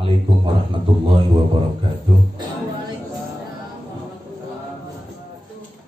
Assalamualaikum warahmatullahi wabarakatuh.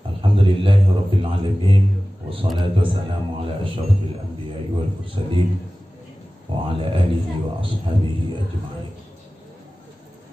Alhamdulillahi rabbil alamin wassalatu wassalamu ala asyrafil anbiya'i wal mursalin wa ala alihi wa ashabihi ajma'in.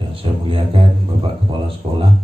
Yang saya muliakan Bapak Kepala Sekolah,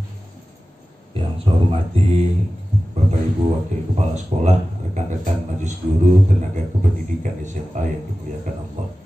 yang saya hormati Bapak Ibu Wakil Kepala Sekolah, rekan-rekan Majelis Guru, tenaga kependidikan SMA yang dimuliakan Allah.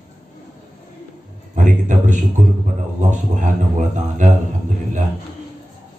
Mari kita bersyukur kepada Allah Subhanahu wa taala. Alhamdulillah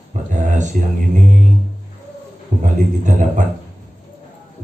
pada siang ini kembali kita dapat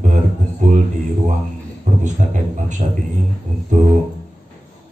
berkumpul di ruang perpustakaan Imam Syafi'i untuk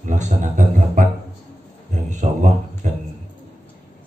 melaksanakan rapat yang insya Allah akan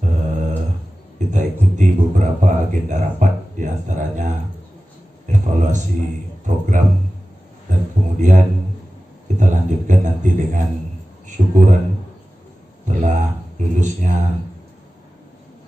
eh, kita ikuti beberapa agenda rapat di antaranya evaluasi program dan kemudian kita lanjutkan nanti dengan syukuran telah lulusnya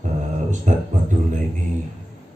uh, Ustadz Badrullah ini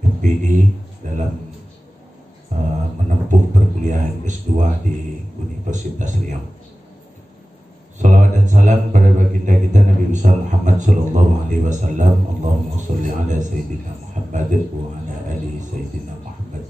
MPI dalam uh, menempuh perkuliahan S2 di Universitas Riau. Salawat dan salam pada baginda kita Nabi besar Muhammad Wasallam. Allahumma salli ala Sayyidina Muhammad wa ala ali Sayyidina Muhammad.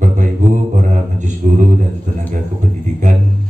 Bapak Ibu, para majelis guru dan tenaga kependidikan,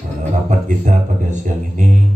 eh, rapat kita pada siang ini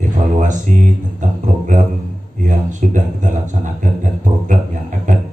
evaluasi tentang program yang sudah kita laksanakan dan program yang akan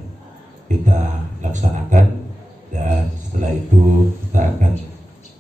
kita laksanakan dan setelah itu kita akan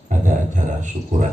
ada acara syukuran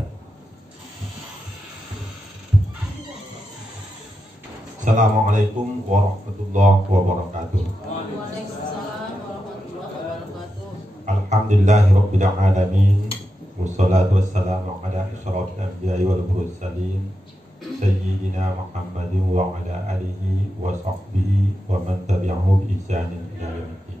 alihi wa sahbihi wa man tabi'ahu bi ihsanin ila yaumil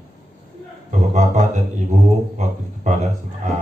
Bapak-bapak dan Ibu wakil kepala SMA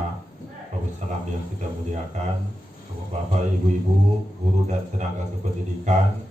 Bapak Salam yang kita muliakan, Bapak-bapak, Ibu-ibu, guru dan tenaga kependidikan,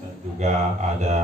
dan juga ada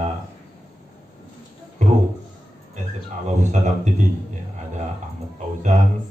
kru SMA Babu Salam TV ya, ada Ahmad Fauzan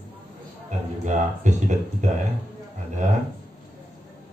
dan juga presiden kita ya ada.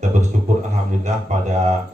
Kita bersyukur Alhamdulillah pada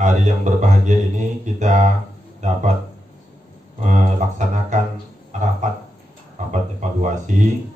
hari yang berbahagia ini kita dapat melaksanakan rapat rapat evaluasi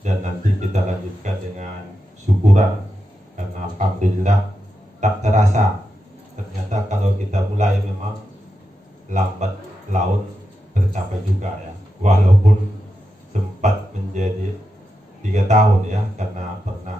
dan nanti kita lanjutkan dengan syukuran. Karena Alhamdulillah tak terasa. Ternyata kalau kita mulai memang lambat laun tercapai juga ya. Walaupun sempat menjadi tiga tahun ya karena pernah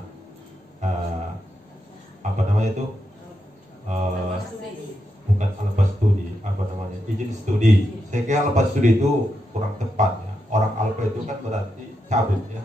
uh, apa namanya itu uh, bukan lepas studi apa namanya izin studi. Saya kira lepas studi itu kurang tepat ya. Orang alfa itu kan berarti cabut ya.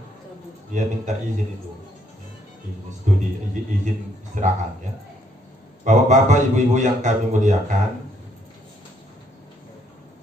Dia minta izin itu. Izin studi izin, izin istirahat ya. Bapak-bapak, ibu-ibu yang kami muliakan,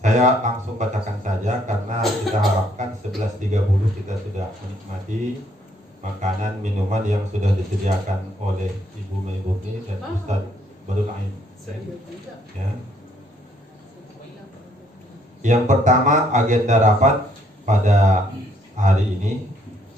saya langsung bacakan saja karena kita harapkan 11.30 kita sudah menikmati makanan minuman yang sudah disediakan oleh Ibu Maibuni dan Ustaz Badul Ain. Ya. Yang pertama agenda rapat pada hari ini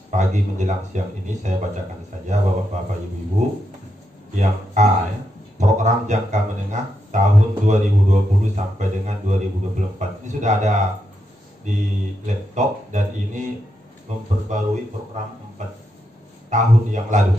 pagi menjelang siang ini saya bacakan saja Bapak-bapak Ibu-ibu. Yang A ya program jangka menengah tahun 2020 sampai dengan 2024 ini sudah ada di laptop dan ini memperbarui program 4 tahun yang lalu.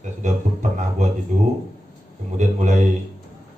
Kita sudah pernah buat itu kemudian mulai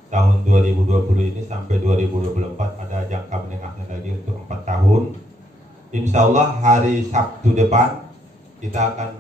tahun 2020 ini sampai 2024 ada jangka menengahnya lagi untuk 4 tahun. Insya Allah hari Sabtu depan kita akan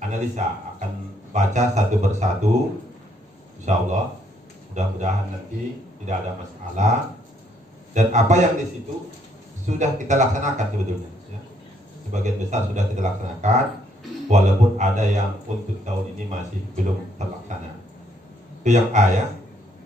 analisa akan baca satu persatu. Insya Allah mudah-mudahan nanti tidak ada masalah. Dan apa yang di situ sudah kita laksanakan sebetulnya ya. sebagian besar sudah kita laksanakan walaupun ada yang untuk tahun ini masih belum terlaksana itu yang A ya.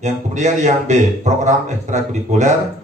Yang kemudian yang B program ekstrakurikuler.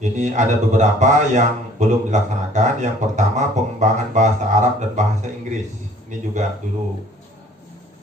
Ini ada beberapa yang belum dilaksanakan. Yang pertama pengembangan bahasa Arab dan bahasa Inggris. Ini juga dulu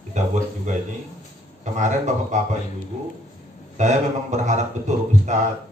kita buat juga ini. Kemarin bapak-bapak ibu-ibu, saya memang berharap betul Ustadz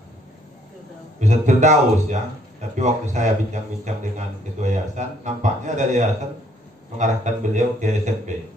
Ustadz Firdaus ya. Tapi waktu saya bincang-bincang dengan ketua yayasan, nampaknya dari yayasan mengarahkan beliau ke SMP.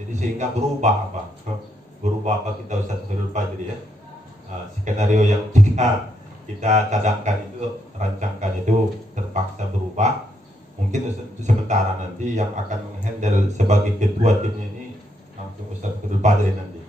Jadi sehingga berubah apa? Berubah apa kita Ustadz Firdaus Fajri ya. Uh, skenario yang kita kita cadangkan itu, rancangkan itu terpaksa berubah. Mungkin sementara nanti yang akan menghandle sebagai ketua timnya ini langsung Ustadz Firdaus Fajri nanti.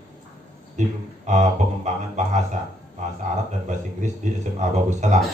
Tim uh, pengembangan bahasa bahasa Arab dan bahasa Inggris di SMA Babu Salam.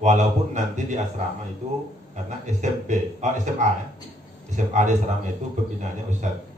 Walaupun nanti di asrama itu karena SMP, oh SMA ya, SMA di asrama itu pembinaannya Ustaz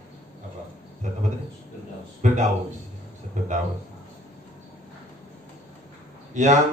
apa? Tadi? Firdaus. Ustaz Firdaus. Yang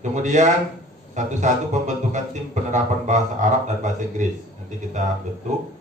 kemudian satu-satu pembentukan tim penerapan bahasa Arab dan bahasa Inggris. Nanti kita bentuk.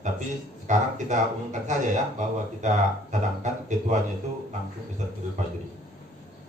Tapi sekarang kita umumkan saja ya bahwa kita cadangkan ketuanya itu langsung Ustaz Firdaus Fajri.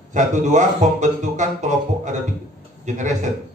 Satu dua pembentukan kelompok Arabic Generation.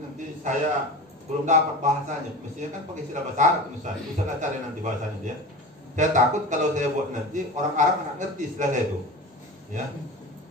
Nanti saya belum dapat bahasanya. Mestinya kan pakai istilah bahasa Arab misalnya. Bisa cari nanti bahasanya dia. Saya takut kalau saya buat nanti orang Arab nggak ngerti istilah saya itu. Ya.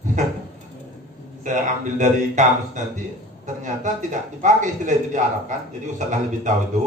saya ambil dari kamus nanti ternyata tidak dipakai istilah itu di Arab kan. Jadi usahlah lebih tahu itu.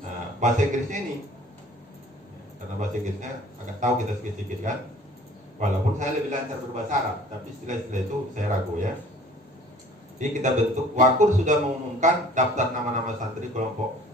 Nah, bahasa Inggrisnya ini karena bahasa Inggrisnya agak tahu kita sedikit-sedikit kan. Walaupun saya lebih lancar berbahasa Arab, tapi istilah-istilah itu saya ragu ya. Jadi kita bentuk, Wakur sudah mengumumkan daftar nama-nama santri kelompok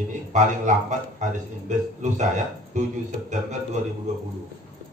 ini paling lambat hadis invest lusa ya, 7 September 2020.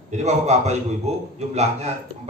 Jadi bapak-bapak ibu-ibu jumlahnya 40.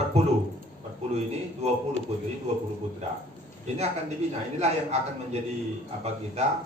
40 ini 20 putri, 20 putra. Ini akan dibina, inilah yang akan menjadi apa kita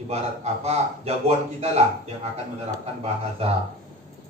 ibarat apa jagoan kita lah yang akan menerapkan bahasa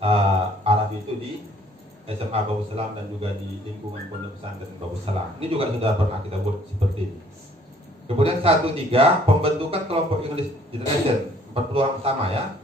uh, Arab itu di SMA Babu Salam dan juga di lingkungan Pondok Pesantren Babu Salam. Ini juga sudah pernah kita buat seperti ini. Kemudian satu tiga pembentukan kelompok English Generation orang sama ya.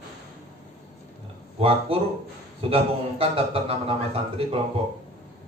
Wakur sudah mengumumkan daftar nama-nama santri kelompok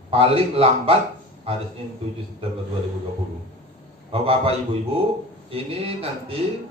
paling lambat hari Senin 7 September 2020. Bapak-bapak, ibu-ibu, ini nanti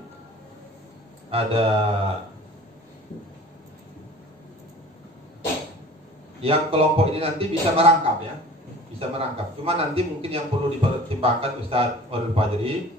ada yang kelompok ini nanti bisa merangkap ya bisa merangkap cuma nanti mungkin yang perlu dipertimbangkan Ustadz Warul Fajri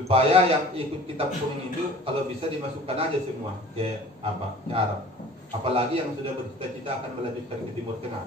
supaya yang ikut kitab kuning itu kalau bisa dimasukkan aja semua ke apa ke Arab. Apalagi yang sudah bercita-cita akan melanjutkan ke Timur Tengah.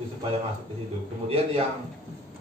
Itu supaya masuk ke situ. Kemudian yang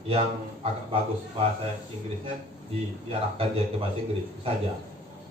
yang agak bagus bahasa Inggrisnya di, diarahkan dia ke bahasa Inggris saja.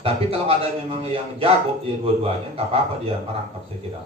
Tapi kalau ada memang yang jago dia dua-duanya nggak apa-apa dia merangkap saya kira.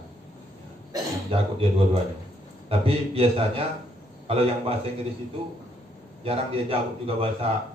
Jago dia dua-duanya. Tapi biasanya kalau yang bahasa Inggris itu jarang dia jago juga bahasa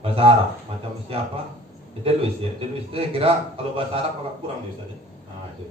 bahasa Arab macam siapa? Luis ya. Itu Luis saya kira kalau bahasa Arab agak kurang biasanya. Nah itu.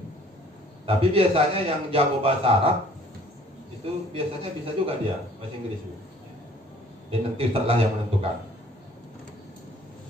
Tapi biasanya yang jago bahasa Arab itu biasanya bisa juga dia bahasa Inggris. Dan nanti setelah yang menentukan.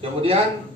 Kemudian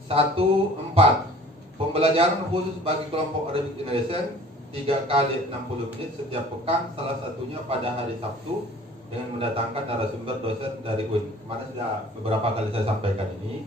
satu empat. Pembelajaran khusus bagi kelompok Arabic Generation tiga kali 60 menit setiap pekan salah satunya pada hari Sabtu dengan mendatangkan narasumber dosen dari UIN kemarin sudah beberapa kali saya sampaikan ini.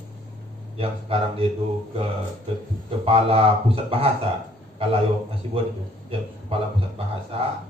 Yang sekarang dia itu ke, ke kepala pusat bahasa. Kalau masih buat itu dia kepala pusat bahasa.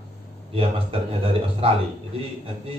Dia masternya dari Australia. Jadi nanti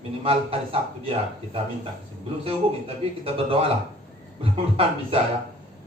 minimal hari Sabtu dia kita minta belum saya hubungi tapi kita berdoa lah. Mudah-mudahan bisa ya.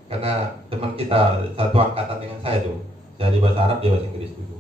Karena teman kita satu angkatan dengan saya tuh dari bahasa Arab dia bahasa Inggris dulu.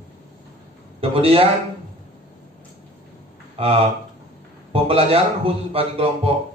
Kemudian uh, pembelajaran khusus bagi kelompok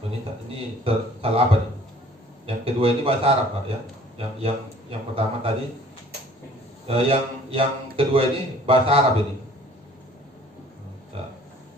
ini ini ter, salah apa nih? Yang kedua ini bahasa Arab Pak ya. Yang yang yang pertama tadi uh, yang yang kedua ini bahasa Arab ini.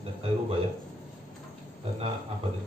Dan saya rubah ya. Karena apa nih?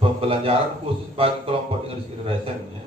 Pembelajaran khusus bagi kelompok English Generation ya.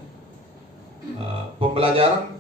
Uh, pembelajaran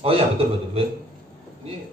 Oh ya betul betul betul. Ini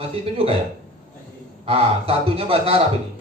masih itu juga ya? Ah satunya bahasa Arab ini.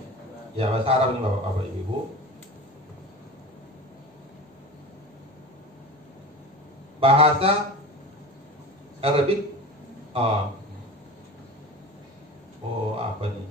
Ya bahasa Arab ini bapak bapak ibu. Bahasa Arabic. Oh. Oh apa nih?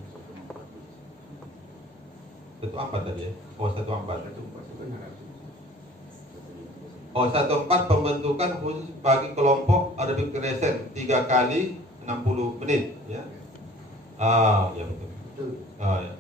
Satu empat tadi ya? Oh satu empat. Oh 14 pembentukan khusus bagi kelompok Arabic Crescent 3 kali 60 menit ya. Ah, ya betul. Ah, ya.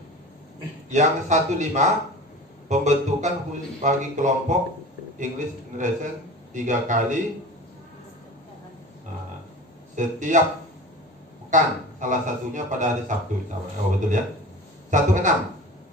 Yang 15 pembentukan khusus bagi kelompok English Crescent 3 kali ah, setiap pekan salah satunya pada hari Sabtu oh, betul ya 16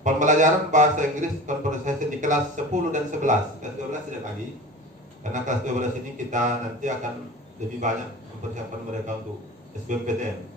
pembelajaran bahasa Inggris conversation di kelas 10 dan 11 kelas 12 tidak lagi karena kelas 12 ini kita nanti akan lebih banyak mempersiapkan mereka untuk SBMPTN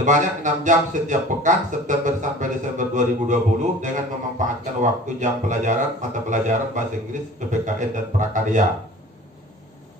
Sebanyak 6 jam setiap pekan September sampai Desember 2020 dengan memanfaatkan waktu jam pelajaran mata pelajaran bahasa Inggris, PPKN dan prakarya.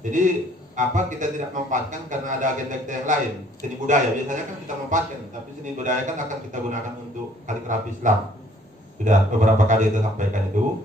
Jadi apa kita tidak memanfaatkan karena ada agenda kita yang lain? Seni budaya. Biasanya kan kita memanfaatkan tapi seni budaya kan akan kita gunakan untuk kaligrafi Islam. Sudah beberapa kali kita sampaikan itu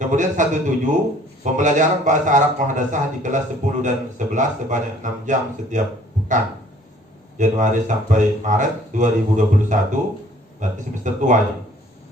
kemudian satu tujuh pembelajaran bahasa Arab Muhadasah di kelas 10 dan 11 sebanyak 6 jam setiap pekan Januari sampai Maret 2021 berarti semester 2 ini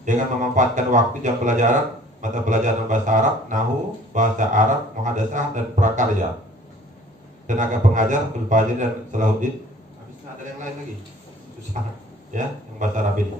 dengan memanfaatkan waktu jam pelajaran mata pelajaran bahasa Arab, Nahu, bahasa Arab, Muhadasah dan Prakarya. Tenaga pengajar Abdul dan Salahuddin. Habis ada yang lain lagi. Susah ya, yang bahasa Arab ini.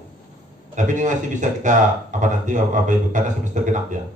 Tapi ini masih bisa kita apa nanti Bapak Ibu karena semester genap ya.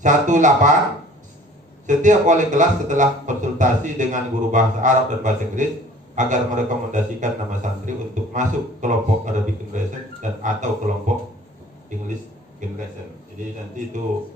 18 setiap wali kelas setelah konsultasi dengan guru bahasa Arab dan bahasa Inggris agar merekomendasikan nama santri untuk masuk kelompok Arabic Generation dan atau kelompok English Generation. Jadi nanti itu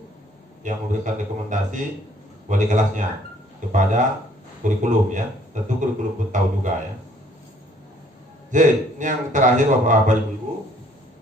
yang memberikan rekomendasi wali kelasnya kepada kurikulum ya. Tentu kurikulum pun tahu juga ya. Jadi ini yang terakhir Bapak-bapak Ibu-ibu,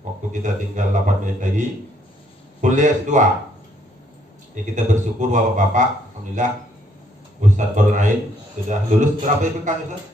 waktu kita tinggal 8 menit lagi. Kuliah S2. Ya, kita bersyukur Bapak-bapak, alhamdulillah Ustadz Barun Ain sudah lulus. Berapa IPK Ustadz?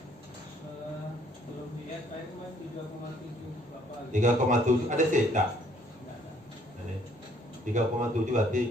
3,7 ada sih? Enggak? 3,7 berarti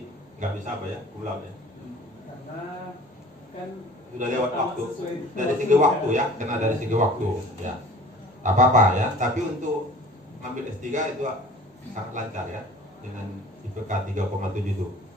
nggak bisa apa ya pulau ya? Karena kan sudah lewat waktu. dari segi waktu ya karena dari segi waktu ya. Apa apa ya tapi untuk ambil S3 itu sangat lancar ya dengan IPK 3,7 itu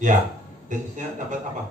ya tesisnya dapat apa?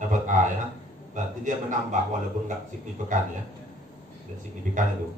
Dapat A ya. Berarti dia menambah walaupun nggak signifikan ya. Tidak signifikan itu.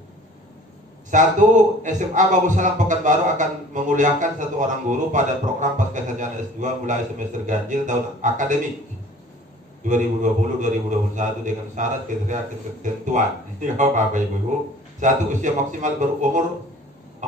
Satu SMA Babu Salam Pekanbaru akan menguliakan satu orang guru pada program pasca sarjana S2 mulai semester ganjil tahun akademik. 2020-2021 dengan syarat kriteria ketentuan. Ini Bapak Ibu-ibu. Satu usia maksimal berumur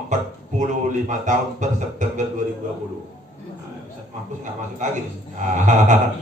45 tahun per September 2020. Nah, Ustaz Mahfuz nggak masuk lagi nih. Ah.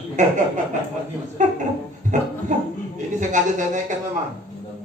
Ini sengaja saya naikkan memang.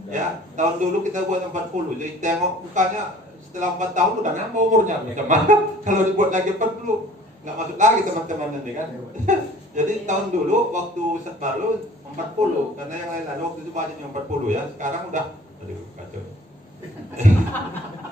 Ya, tahun dulu kita buat 40. Jadi tengok mukanya setelah 4 tahun udah nambah umurnya teman. Kalau dibuat lagi 40 nggak masuk lagi teman-teman nanti kan. Jadi tahun dulu waktu Ustaz baru 40 karena yang lain lain waktu itu banyak yang 40 ya. Sekarang udah aduh kacau.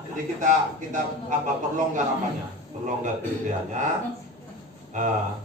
Jadi kita kita apa perlonggar apanya? Perlonggar kriterianya. Ah,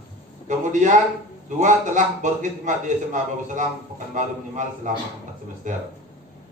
kemudian dua telah berkhidmat di SMA Babu Salam Pekanbaru minimal selama 4 semester.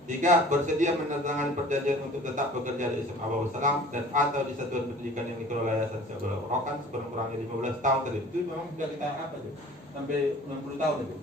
Tiga, bersedia menandatangani perjanjian untuk tetap bekerja di SMA Babu Salam dan atau di satuan pendidikan yang dikelola Yayasan Syabul Rokan sekurang-kurangnya 15 tahun tadi. Itu memang sudah kita apa itu? Sampai 60 tahun itu.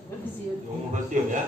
Umur pensiun ya.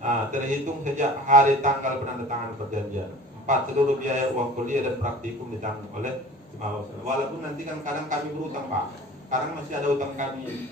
Nah, terhitung sejak hari tanggal penandatangan perjanjian. Empat, seluruh biaya uang kuliah dan praktikum ditanggung oleh Salam. Walaupun nanti kan kadang kami berutang Pak. Sekarang masih ada utang kami.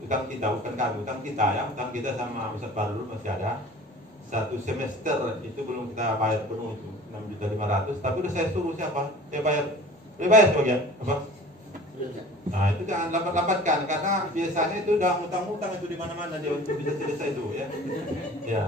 Utang kita bukan kami utang kita ya. Utang kita sama Ustaz Barul masih ada. Satu semester itu belum kita bayar penuh itu enam juta lima ratus. Tapi udah saya suruh siapa? Saya bayar. Saya bayar sebagian apa? Nah itu jangan lambat-lambatkan karena biasanya itu udah utang-utang itu di mana-mana dia untuk bisa selesai itu ya. Ya.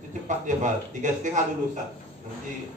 Itu cepat dia bayar tiga setengah dulu Ustaz nanti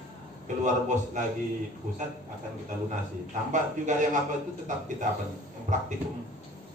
keluar bos lagi pusat akan kita lunasi. Tambah juga yang apa itu tetap kita apa yang praktikum.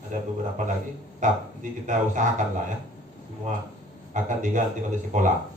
Ada beberapa lagi tetap nanti kita usahakan lah ya. Semua akan diganti oleh sekolah.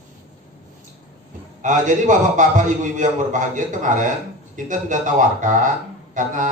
Ah, jadi bapak-bapak ibu-ibu yang berbahagia kemarin kita sudah tawarkan karena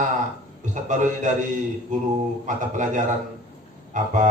Ustadz baru ini dari guru mata pelajaran apa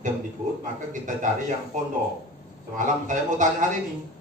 Kemdikbud maka kita cari yang pondok. Semalam saya mau tanya hari ini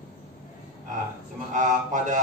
Ah, pada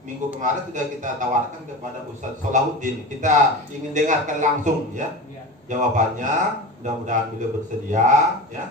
minggu kemarin sudah kita tawarkan kepada Ustadz Solahuddin. Kita ingin dengarkan langsung ya Iya. jawabannya. Mudah-mudahan beliau bersedia ya.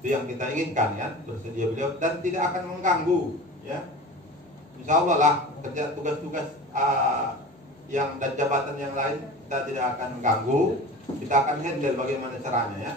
Itu yang kita inginkan ya, bersedia beliau dan tidak akan mengganggu ya. Insya Allah lah kerja tugas-tugas ah, yang dan jabatan yang lain kita tidak akan mengganggu. Kita akan handle bagaimana caranya ya.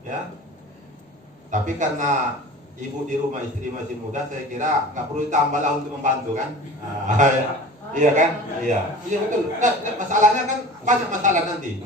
Ya. Tapi karena ibu di rumah istri masih muda, saya kira nggak perlu ditambah lah untuk membantu kan? Ah, ya. Iya kan? Iya. Iya betul. Nggak, masalahnya kan banyak masalah nanti.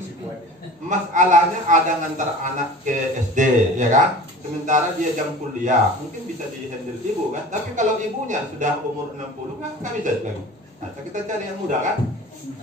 Masalahnya ada ngantar anak ke SD, ya kan? Sementara dia jam kuliah, mungkin bisa dihandle ibu kan? Tapi kalau ibunya sudah umur 60 kan nggak bisa lagi. Nah, kita cari yang muda kan?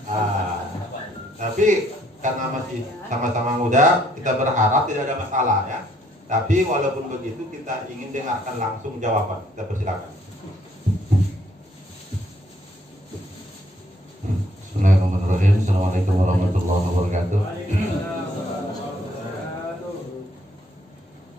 Ah, tapi karena masih sama-sama muda, kita berharap tidak ada masalah ya. Tapi walaupun begitu kita ingin dengarkan langsung jawaban. Kita persilakan. Bismillahirrahmanirrahim. Assalamualaikum warahmatullahi wabarakatuh.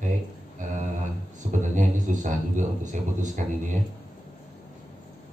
Baik, eh, sebenarnya ini susah juga untuk saya putuskan ini ya.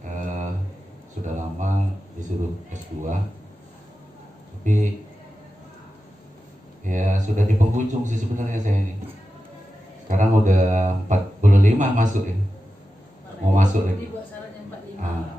Eh, sudah lama disuruh S2, tapi ya sudah di penghujung sih sebenarnya saya ini. Sekarang udah 45 masuk ya, mau masuk lagi. Dibuat syaratnya 45. Ah.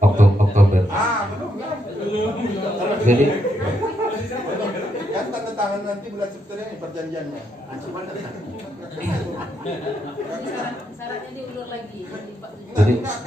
Oktober, Oktober. Ah, belum kan? Jadi Kan tanda tangan nanti bulan September ini perjanjiannya. Syaratnya diulur lagi. Jadi kan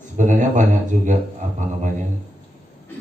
sebenarnya banyak juga apa namanya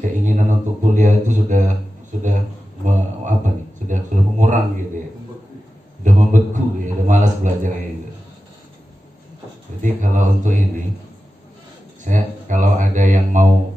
keinginan untuk kuliah itu sudah sudah apa nih sudah sudah mengurang gitu ya sudah membeku ya udah malas belajar gitu. Jadi kalau untuk ini saya kalau ada yang mau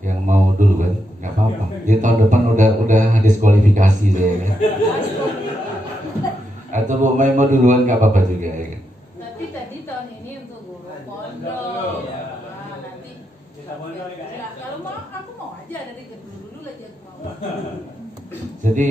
yang mau duluan nggak apa-apa. Jadi tahun depan udah udah diskualifikasi saya kan. Atau Bu Mai mau duluan nggak apa-apa juga ya kan. Tapi tadi tahun ini untuk guru pondok. Nah, nanti ya, ya? Ya, kalau mau aku mau aja dari dulu dulu aja aku mau. Jadi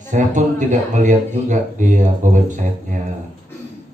saya pun tidak melihat juga di apa websitenya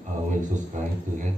uh, Winsuska itu kan.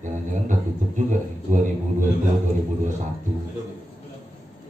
Jangan-jangan udah tutup juga nih 2020 2021.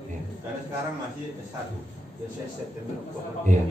Ya. Karena sekarang masih S1. Iya.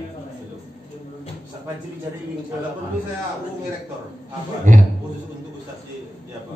Sampai jadi jadi link Walaupun dulu saya hubungi rektor apa Iya. khusus untuk ustaz di, di apa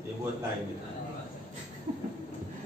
dibuat lain gitu.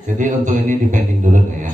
Jadi untuk ini dipending dulu ya?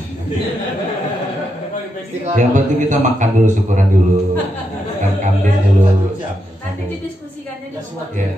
Yang penting kita makan dulu syukuran dulu, makan kambing dulu. Nanti didiskusikannya di. Ya,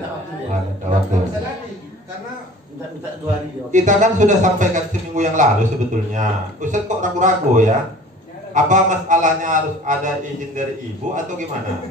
ada waktu. Karena kita kan sudah sampaikan seminggu yang lalu sebetulnya. Ustaz kok ragu-ragu ya? Apa masalahnya harus ada izin dari ibu atau gimana?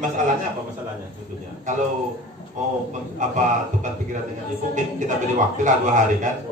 Masalahnya apa masalahnya sebetulnya? Kalau mau peng- apa tukar pikiran dengan ibu, kita beri waktu lah dua hari kan?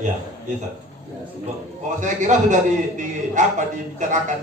Iya, iya Ustaz. Oh, saya kira sudah di, di apa dibicarakan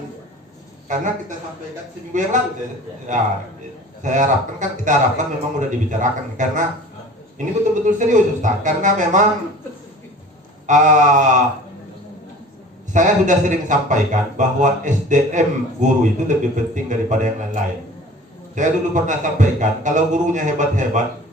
karena kita sampaikan seminggu yang lalu saya, ya, saya harapkan kan kita harapkan memang sudah dibicarakan karena ini betul-betul serius Ustaz karena memang ah, saya sudah sering sampaikan bahwa SDM guru itu lebih penting daripada yang lain-lain. Saya dulu pernah sampaikan kalau gurunya hebat-hebat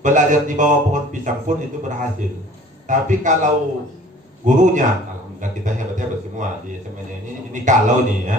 belajar di bawah pohon pisang pun itu berhasil. Tapi kalau gurunya, alhamdulillah kita hebat-hebat semua di SMA ini, ini kalau nih ya,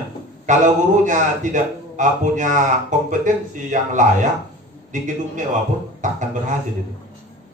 kalau gurunya tidak uh, punya kompetensi yang layak di gedung mewah pun takkan berhasil itu.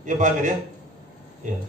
Ya Pak Amir ya? Ya.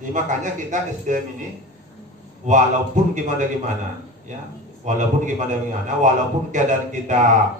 Jadi makanya kita SDM ini walaupun gimana gimana ya, walaupun gimana gimana, walaupun keadaan kita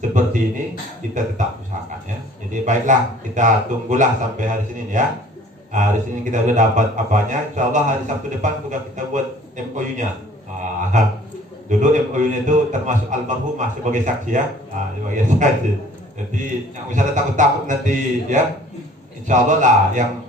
seperti ini kita tetap usahakan ya. Jadi baiklah kita tunggulah sampai hari Senin ya. Ah, Hari Senin kita sudah dapat apanya. Insya Allah hari Sabtu depan sudah kita buat MOU-nya. Ah, dulu MOU-nya itu termasuk almarhumah sebagai saksi ya. Ah, sebagai saksi. Jadi yang misalnya takut-takut nanti ya. Insya Allah lah yang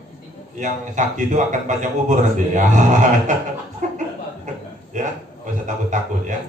yang saksi itu akan panjang umur nanti ya. ya, usah takut-takut ya.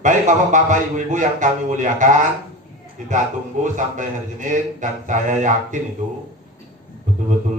Baik bapak-bapak, ibu-ibu yang kami muliakan, kita tunggu sampai hari Senin dan saya yakin itu betul-betul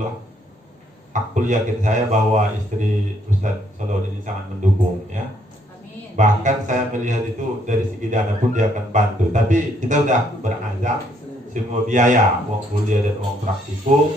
hakul yakin saya bahwa istri Ustadz Salahuddin ini sangat mendukung ya. Amin. Bahkan saya melihat itu dari segi dana pun dia akan bantu. Tapi kita udah berazam semua biaya, uang kuliah dan uang praktikum,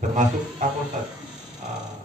termasuk apa Ustaz? Ah,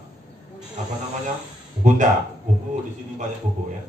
apa namanya? Bunda, buku di sini banyak buku ya.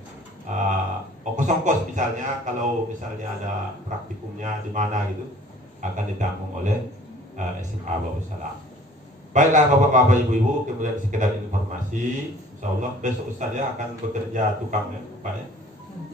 Uh, ongkos-ongkos misalnya kalau misalnya ada praktikumnya di mana gitu akan ditanggung oleh uh, SMA Bapak Salam. Baiklah bapak-bapak ibu-ibu kemudian sekedar informasi Insya Allah besok Ustaz ya akan bekerja tukang ya Pak ya.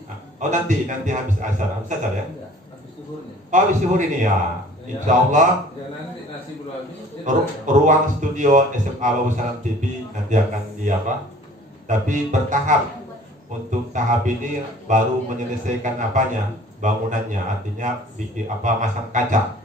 Ah, Oh nanti nanti habis asar habis asar ya? Oh habis zuhur ini ya? Insya Allah ru- ruang studio SMA Babu Salam TV nanti akan di apa? Tapi bertahap untuk tahap ini baru menyelesaikan apanya? Bangunannya artinya bikin apa masang kaca.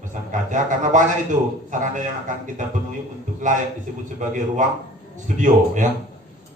Masang kaca karena banyak itu sarana yang akan kita penuhi untuk layak disebut sebagai ruang studio ya.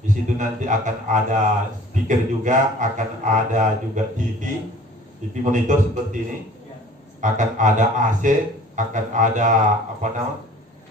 Di situ nanti akan ada speaker juga akan ada juga TV TV monitor seperti ini. Akan ada AC akan ada apa nama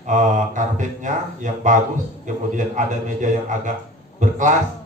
eh, karpetnya yang bagus kemudian ada meja yang agak berkelas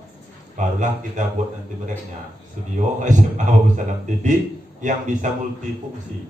barulah kita buat nanti mereknya studio SMA Babu Salam TV yang bisa multifungsi.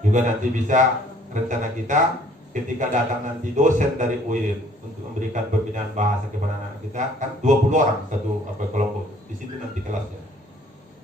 Juga nanti bisa rencana kita ketika datang nanti dosen dari UIN untuk memberikan pembinaan bahasa kepada anak kita kan 20 orang satu apa kelompok. Di situ nanti kelasnya.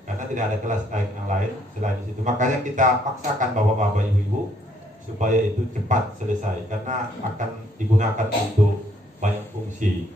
Karena tidak ada kelas lain yang lain selain di situ. Makanya kita paksakan bapak-bapak ibu-ibu supaya itu cepat selesai. Karena akan digunakan untuk banyak fungsi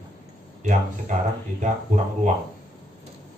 yang sekarang kita kurang ruang.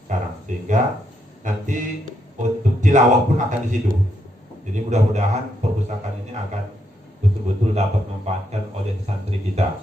Sekarang sehingga nanti untuk tilawah pun akan di situ. Jadi mudah-mudahan perpustakaan ini akan betul-betul dapat memanfaatkan oleh santri kita.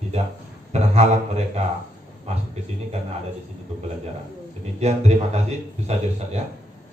Tidak terhalang mereka masuk ke sini karena ada di sini pembelajaran. Demikian terima kasih. Itu saja Ustaz ya.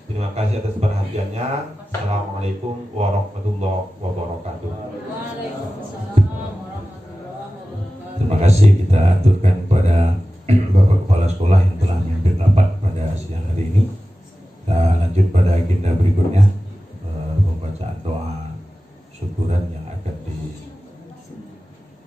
Terima kasih atas perhatiannya. Assalamualaikum warahmatullahi wabarakatuh. Waalaikumsalam warahmatullahi wabarakatuh. Terima kasih. Kita aturkan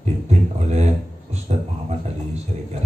dipimpin oleh Ustadz Muhammad Ali Siregar.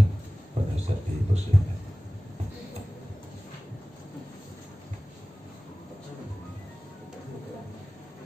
Pada Ustadz dipersilakan.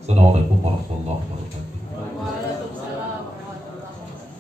Assalamualaikum warahmatullahi wabarakatuh.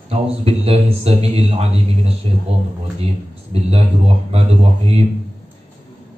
أعوذ بالله السميع العليم من الشيطان الرجيم بسم الله الرحمن الرحيم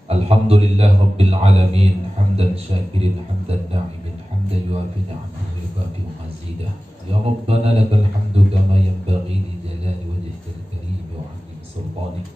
الحمد لله رب العالمين حمدا شاكرا حمدا ناعما حمدا يوافي نعمه ويكافئ مزيدا يا ربنا لك الحمد كما ينبغي لجلال وجهك الكريم وعظيم سلطانك.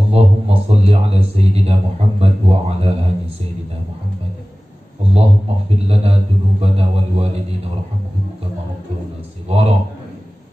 اللهم صل على سيدنا محمد وعلى آل سيدنا محمد. اللهم اغفر لنا ذنوبنا ولوالدينا وارحمهم كما ربونا صغارا.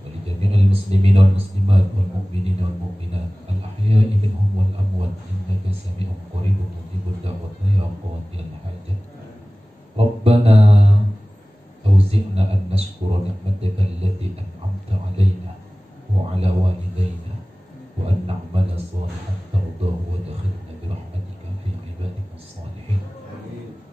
ولجميع المسلمين والمسلمات والمؤمنين والمؤمنات الأحياء منهم والأموات إنك سميع قريب مجيب الدعوة يا قاضي الحاجة.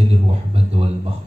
المنزل الرحمة والمخ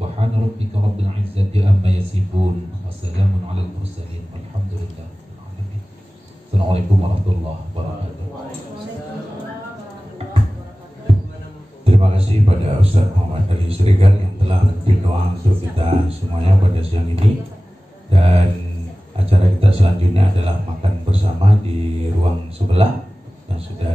سبحانه